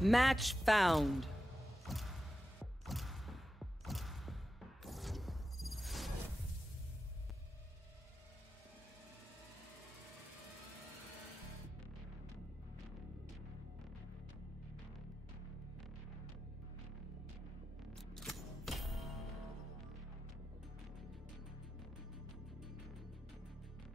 Match found.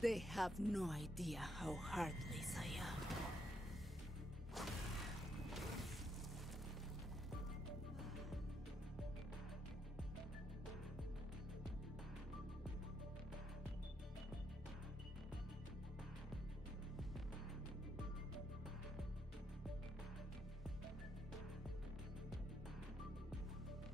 They have no idea how heartless I am.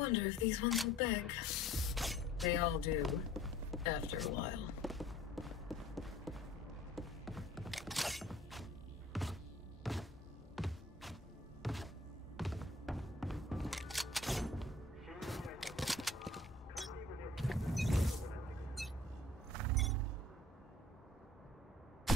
Wonder if these ones will beg. They all do, after a while.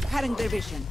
Cutting their vision.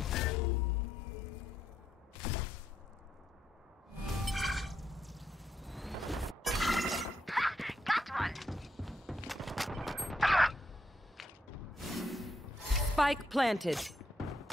Spike planted.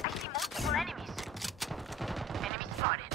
I see multiple enemies. Enemy spotted.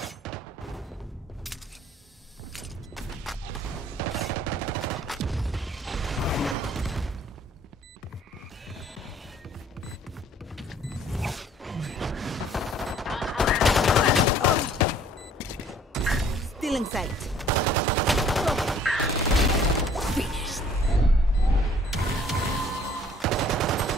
Still sight.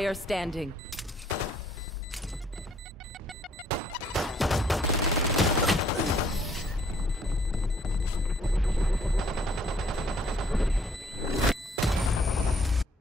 Player standing.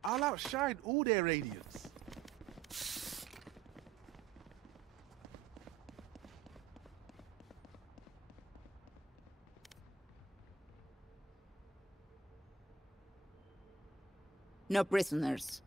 I'll outshine all their radiance. No prisoners.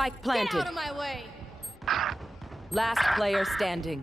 Spike planted. my way. Last player standing.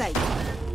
Still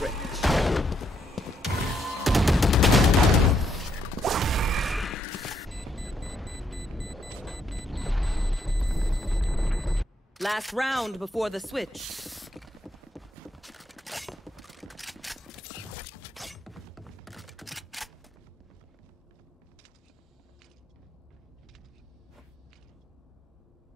range. Last round before the switch.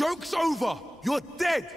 Joke's over! You're dead!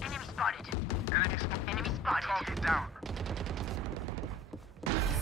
Enemy spotted. Enemy, sp enemy spotted. Target down.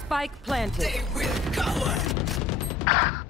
Spike planted. They will cover!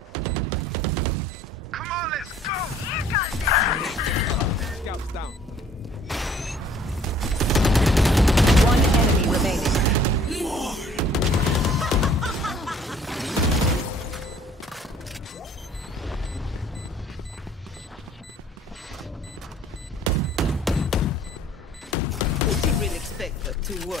to work?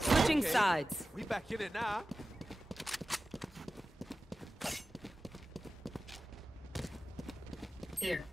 Switching Okay. sides. We back in it now. Here.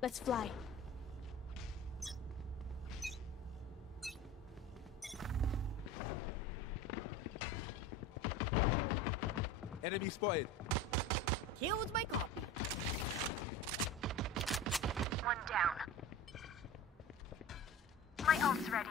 Let's fly. Enemy spotted. Killed my copy. One down. My ult's ready.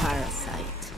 Parasite.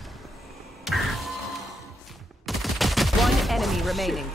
One enemy remaining.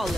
The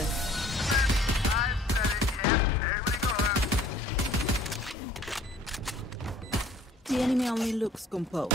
enemy only looks composed.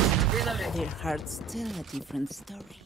Their hearts tell a different story.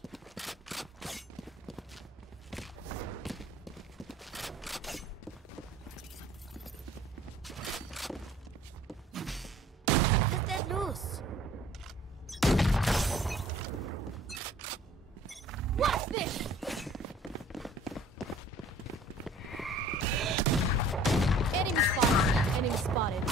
Spotted.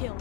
Kill.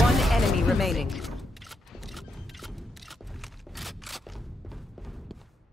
One enemy remaining.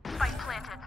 Spike planted.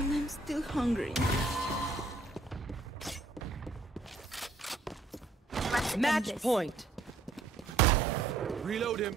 And I'm still hungry. Let's Match point. Reload him.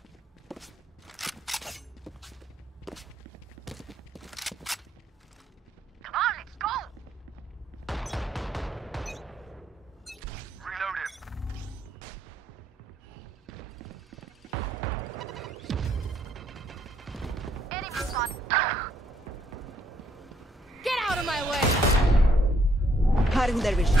Cutting their vision.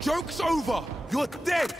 Joke's over! You're dead!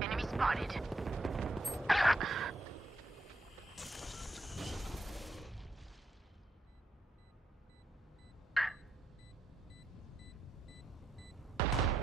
Enemy spotted.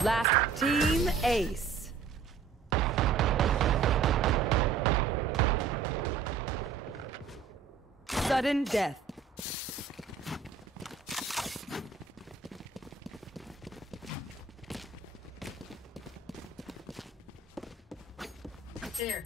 Last team ace. Sudden death. There.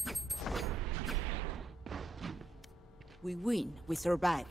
We win. We survive.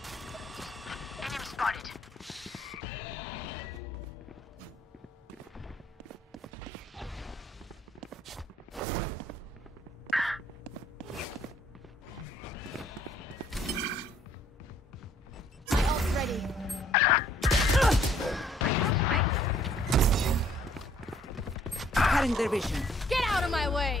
Cutting their vision. Get out of my way!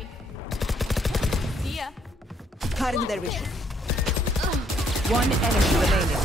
See ya. Cutting their vision. One enemy remaining.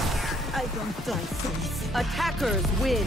I don't die. Attackers win.